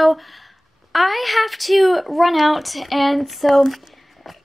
so I have to run out, and so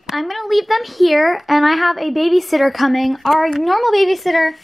I'm gonna leave them here, and I have a babysitter coming. Our normal babysitter,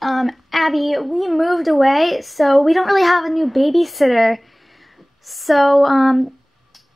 um, Abby, we moved away, so we don't really have a new babysitter. So, um,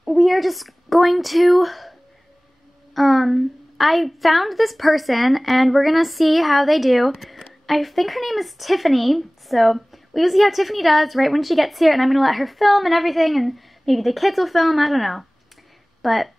we are just going to, um, I found this person, and we're gonna see how they do. I think her name is Tiffany, so we'll see how Tiffany does right when she gets here, and I'm gonna let her film and everything, and maybe the kids will film, I don't know. But,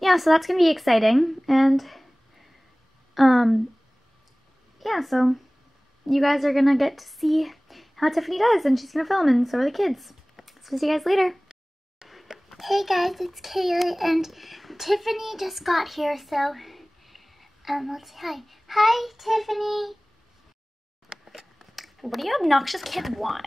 yeah, so that's gonna be exciting, and, um, yeah, so you guys are gonna get to see how Tiffany does, and she's gonna film, and so are the kids. So see you guys later. Hey guys, it's Kaylee and Tiffany just got here, so um, let's say hi. Hi, Tiffany. What do you obnoxious kids want?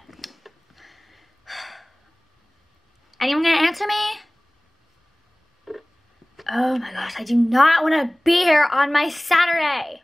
Anyone gonna answer me? Oh my gosh, I do not want to be here on my Saturday.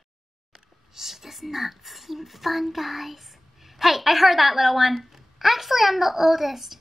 She does not seem fun, guys. Hey, I heard that, little one. Actually, I'm the oldest.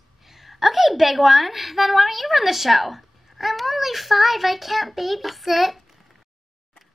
Okay, big one. Then why don't you run the show? I'm only five. I can't babysit.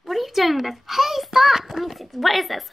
What are you doing with this? Hey, stop! Let me see. What is this?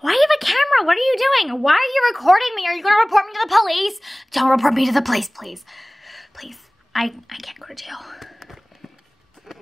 Why do you have a camera? What are you doing? Why are you recording me? Are you going to report me to the police? Don't report me to the police, please. Please. I, I can't go to jail.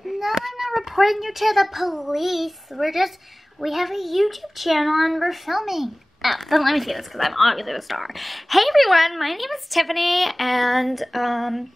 No, I'm not reporting you to the police. We're just, we have a YouTube channel and we're filming. Oh, then let me see this because I'm obviously the star. Hey everyone, my name is Tiffany and um,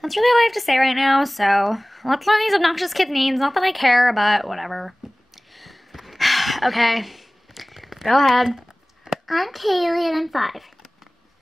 that's really all I have to say right now. So let's learn these obnoxious kid names. Not that I care, but whatever. okay, go ahead. I'm Kaylee and I'm five.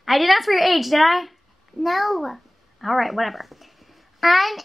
I didn't ask for your age, did I? No. All right, whatever. I'm,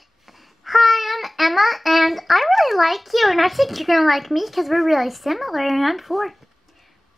hi, I'm Emma and I really like you and I think you're going to like me because we're really similar and I'm four.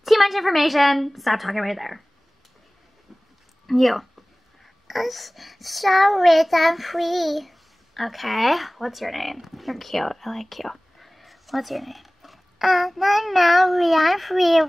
Too much information. Stop talking right there. You. I'm sorry, I'm free. Okay. What's your name? You're cute. I like you. What's your name? Uh, I'm Maui, I'm free.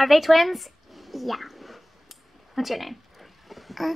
Are they twins? Yeah. What's your name? Uh,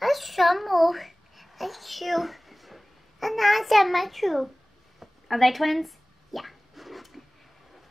I'm Shamu. I'm Chu. And that's Emma Chu. Are they twins? Yeah.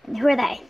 And who are they?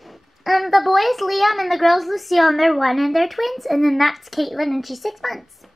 Um, the boy is Liam and the girl's Lucille and they're one and they're twins. And then that's Caitlin and she's six months.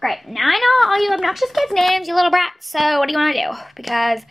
Great. Now I know all you obnoxious kids' names, you little brats. So what do you want to do? Because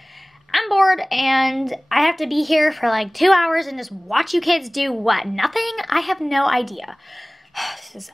I'm bored and I have to be here for like two hours and just watch you kids do what? Nothing? I have no idea. This is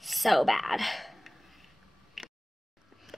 so bad.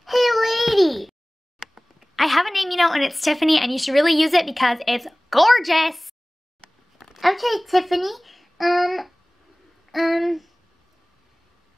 Hey, lady. I have a name, you know, and it's Tiffany, and you should really use it because it's gorgeous. Okay, Tiffany. Um, um,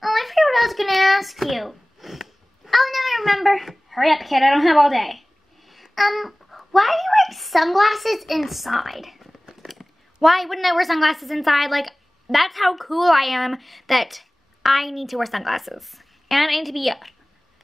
oh, I forgot what I was going to ask you. Oh, no, I remember. Hurry up, kid. I don't have all day. Um, why do you wear sunglasses inside? Why wouldn't I wear sunglasses inside? Like, that's how cool I am that I need to wear sunglasses. And I need to be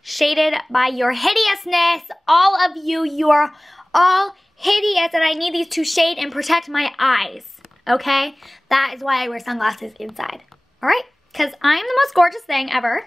shaded by your hideousness. All of you, you are all hideous and I need these to shade and protect my eyes. Okay? That is why I wear sunglasses inside. Alright? Because I'm the most gorgeous thing ever.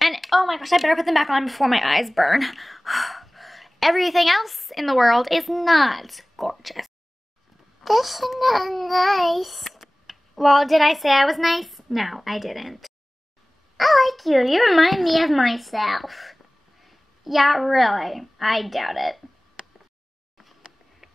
And oh my gosh, I better put them back on before my eyes burn. Everything else in the world is not gorgeous. That's not nice. Well, did I say I was nice? No, I didn't. I like you. You remind me of myself. Yeah, really. I doubt it.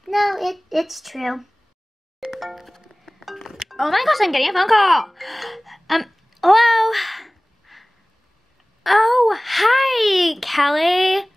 No, it it's true. Oh my gosh, I'm getting a phone call. Um, hello? Oh, hi, Kelli.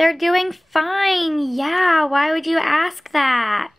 They're doing fine. Yeah, why would you ask that?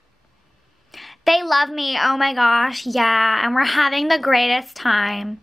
They love me. Oh my gosh, yeah, and we're having the greatest time.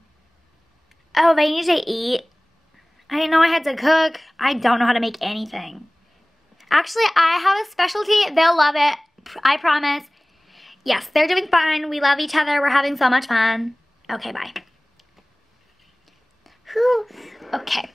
Oh, they need to eat. I didn't know I had to cook. I don't know how to make anything. Actually, I have a specialty. They'll love it. I promise. Yes, they're doing fine. We love each other. We're having so much fun. Okay, bye. Whew. Okay.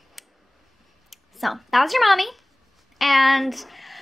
So, that was your mommy. And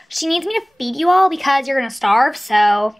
she needs me to feed you all because you're to starve. So,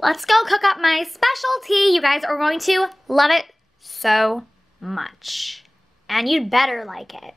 let's go cook up my specialty. You guys are going to love it so much. and you'd better like it.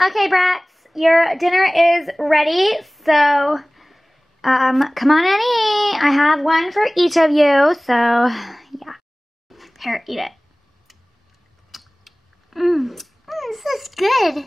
Okay, brats, your dinner is ready, so um, come on and eat. I have one for each of you, so yeah. Here, eat it. Mmm, mm, this is good.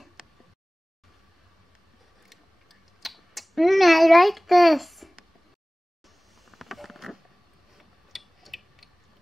Mmm, I like this.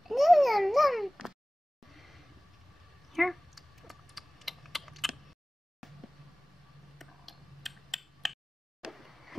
Yum, yum. Here.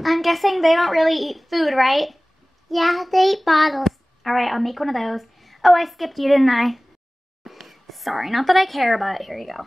I'm guessing they don't really eat food, right? Yeah, they eat bottles. All right, I'll make one of those. Oh, I skipped you, didn't I? Sorry, not that I care, but here you go.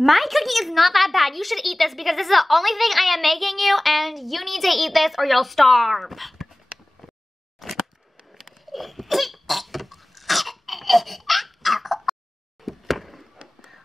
My cookie is not that bad. You should eat this because this is the only thing I am making you, and you need to eat this or you'll starve.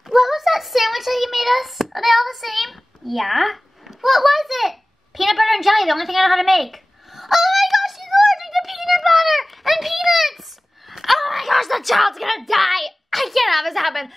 What was that sandwich that you made us? Are they all the same? Yeah? What was it? Peanut butter and jelly, the only thing I know how to make. Oh my gosh, he's allergic to peanut butter and peanuts! Oh my gosh, the child's gonna die! I can't have this happen.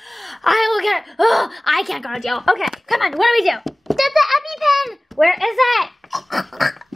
Oh, I can't go to jail. Okay, come on. What do we do? Get the EpiPen! Where is it? I'll get it,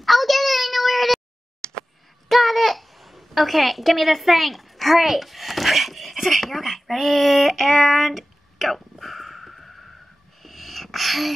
I know where it is. Got it. Okay, give me this thing. Hurry. Okay, it's okay. You're okay. Ready and go.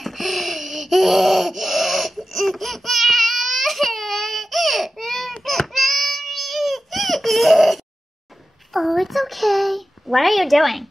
oh, it's okay. What are you doing?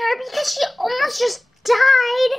Her because she almost just died.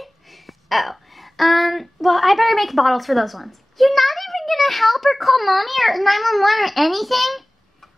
Oh. Um. Well, I better make bottles for those ones. You're not even gonna help her call mommy or 911 or anything?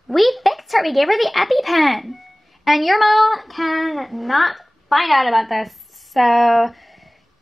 We fixed her. We gave her the EpiPen. And your mom can not find out about this. So,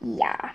yeah.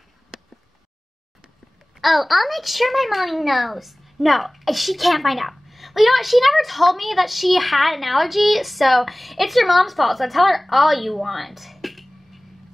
Oh, I'll make sure my mommy knows. No, she can't find out. Well, you know what? She never told me that she had an allergy, so it's your mom's fault. So tell her all you want.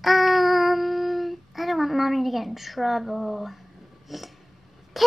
Um, I don't want mommy to get in trouble. Can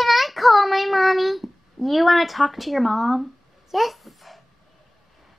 I call my mommy? You want to talk to your mom? Yes.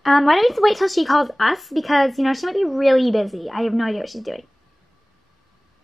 Um, why don't we wait till she calls us? Because, you know, she might be really busy. I have no idea what she's doing.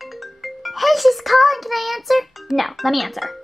Hey, she's calling. Can I answer? No, let me answer.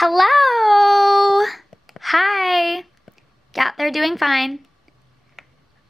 Hello? Hi. Yeah, they're doing fine.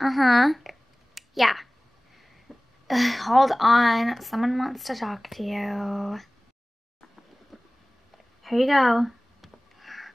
Uh-huh. Yeah. Ugh, hold on. Someone wants to talk to you. Here you go.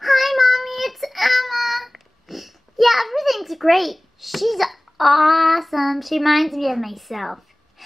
Hi, mommy. It's Emma. Yeah, everything's great. She's awesome. She reminds me of myself.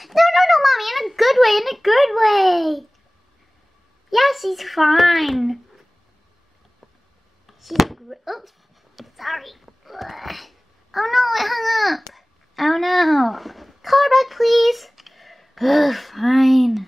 No, no, no, mommy. In a good way. In a good way. Yeah, she's fine. She's. Oops. Sorry. Ugh. Oh no, it hung up. Call her back, please. Ugh, fine.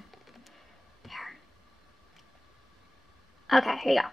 Okay, here you go.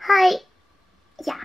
Hi. Yeah.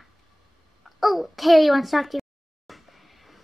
Oh, Kaylee wants to talk to you.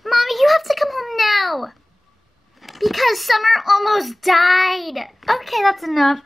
Mommy, you have to come home now. Because Summer almost died. Okay, that's enough.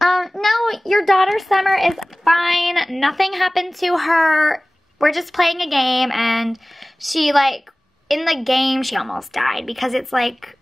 Um, no, your daughter Summer is fine. Nothing happened to her. We're just playing a game, and she like in the game she almost died because it's like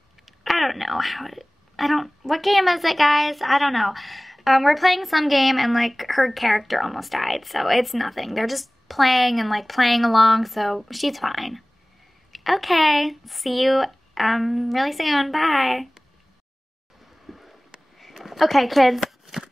I don't know how. I don't. What game is it, guys? I don't know. Um, we're playing some game, and like her character almost died, so it's nothing. They're just playing and like playing along, so she's fine. Okay, see you um really soon. Bye. Okay, kids.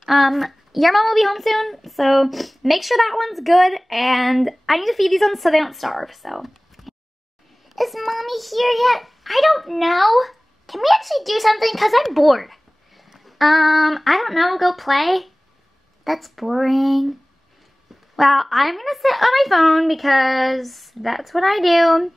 Um, your mom will be home soon, so make sure that one's good, and I need to feed these ones so they don't starve, so. Is mommy here yet? I don't know. Can we actually do something? Because I'm bored. Um, I don't know, go play. That's boring. Well, I'm gonna sit on my phone because that's what I do.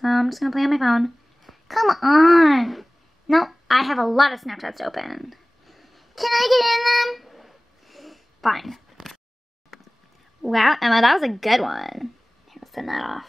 So I'm just gonna play on my phone. Come on. No, I have a lot of Snapchats open. Can I get in them? Fine. Wow, Emma, that was a good one. Here, let's send that off.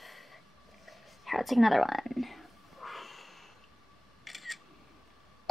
Here, let's take another one.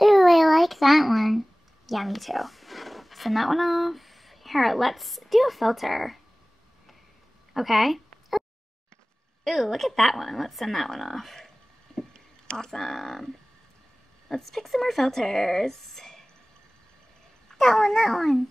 Ooh, I like that one. Yeah, me too. send that one off. Here, let's do a filter. Okay. Ooh, look at that one. Let's send that one off. Awesome. Let's pick some more filters. That one, that one.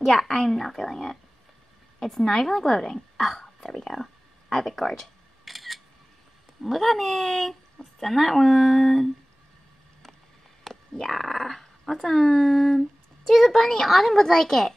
Yeah, I'm not feeling it. It's not even like loading. Oh, there we go. I look gorge. Look at me. Let's send that one. Yeah. Awesome. Do the bunny. Autumn would like it.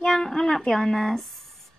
Yeah, I'm not feeling this.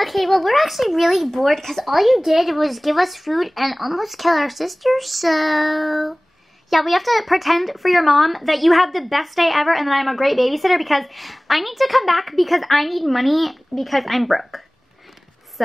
Okay, well, we're actually really bored because all you did was give us food and almost kill our sister, so. Yeah, we have to pretend for your mom that you have the best day ever and that I'm a great babysitter because I need to come back because I need money because I'm broke. So,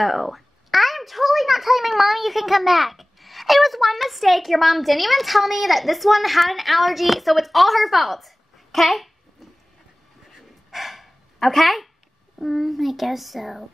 I'm totally not telling my mommy you can come back. it was one mistake. Your mom didn't even tell me that this one had an allergy, so it's all her fault. Okay? Okay? Mm, I guess so.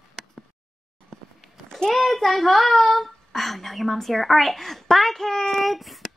Kids, I'm home. Oh no, your mom's here. All right, bye, kids.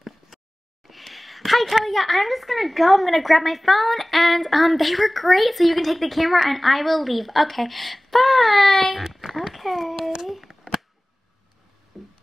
Hi, Kelli. Yeah, I'm just gonna go. I'm gonna grab my phone, and um, they were great. So you can take the camera, and I will leave. Okay, bye. Okay.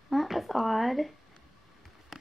Well, was odd.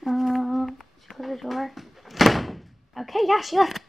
Uh, she close the door. Okay, yeah, she left.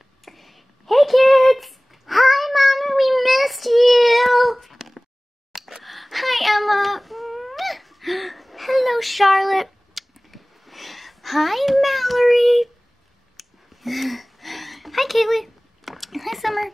Hey, kids. Hi, mommy. We missed you. Hi, Emma. Hello, Charlotte. Hi, Mallory. Hi, Kaylee. Hi, Summer.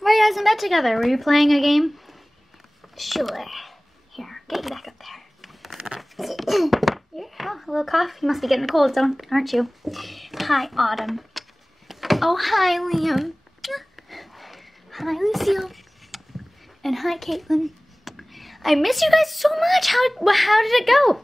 Why are you guys in bed together? Were you playing a game? Sure. Here, get you back up there. oh, a little cough. You must be getting a cold, don't, aren't you? Hi, Autumn. Oh, hi, Liam. Hi, Lucille. And hi, Caitlin. I miss you guys so much. How, how did it go?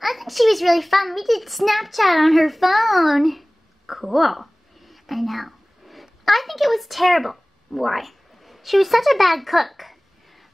I think she was really fun. We did Snapchat on her phone. Cool. I know. I think it was terrible. Why? She was such a bad cook.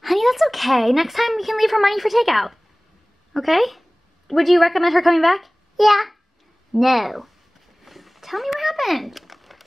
Honey, that's okay. Next time we can leave her money for takeout. Okay? Would you recommend her coming back? Yeah. No. Tell me what happened.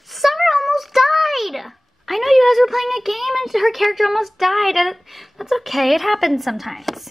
Summer almost died. I know you guys were playing a game and her character almost died. Uh, that's okay. It happens sometimes.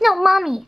No, mommy.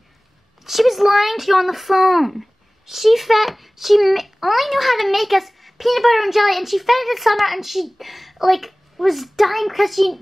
She was lying to you on the phone. She fed. She only knew how to make us peanut butter and jelly, and she fed it to Summer, and she like was dying because she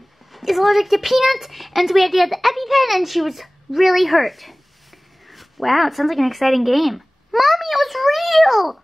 is allergic to peanuts, and so we had to get the EpiPen, and she was really hurt. Wow, it sounds like an exciting game. Mommy, it was real.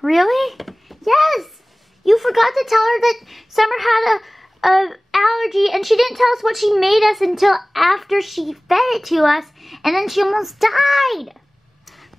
Really? Yes. You forgot to tell her that Summer had a, a allergy, and she didn't tell us what she made us until after she fed it to us, and then she almost died.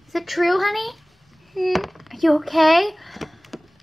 Is it true, honey? Hmm. Are you okay?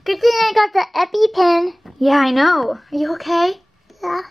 Good thing I got the EpiPen. Yeah, I know. Are you okay? Yeah.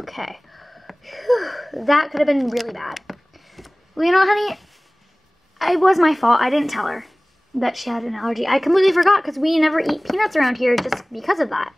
Okay. Whew, that could have been really bad. Well, you know, honey, it was my fault. I didn't tell her that she had an allergy. I completely forgot because we never eat peanuts around here just because of that.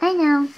I know.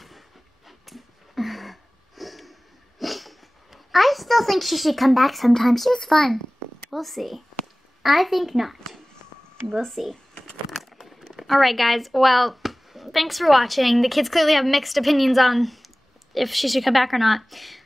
I still think she should come back sometime. She was fun. We'll see. I think not. We'll see. All right, guys. Well, thanks for watching. The kids clearly have mixed opinions on if she should come back or not.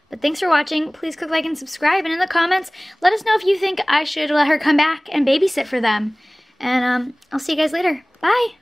But thanks for watching. Please click like and subscribe. And in the comments, let us know if you think I should let her come back and babysit for them. And um, I'll see you guys later. Bye.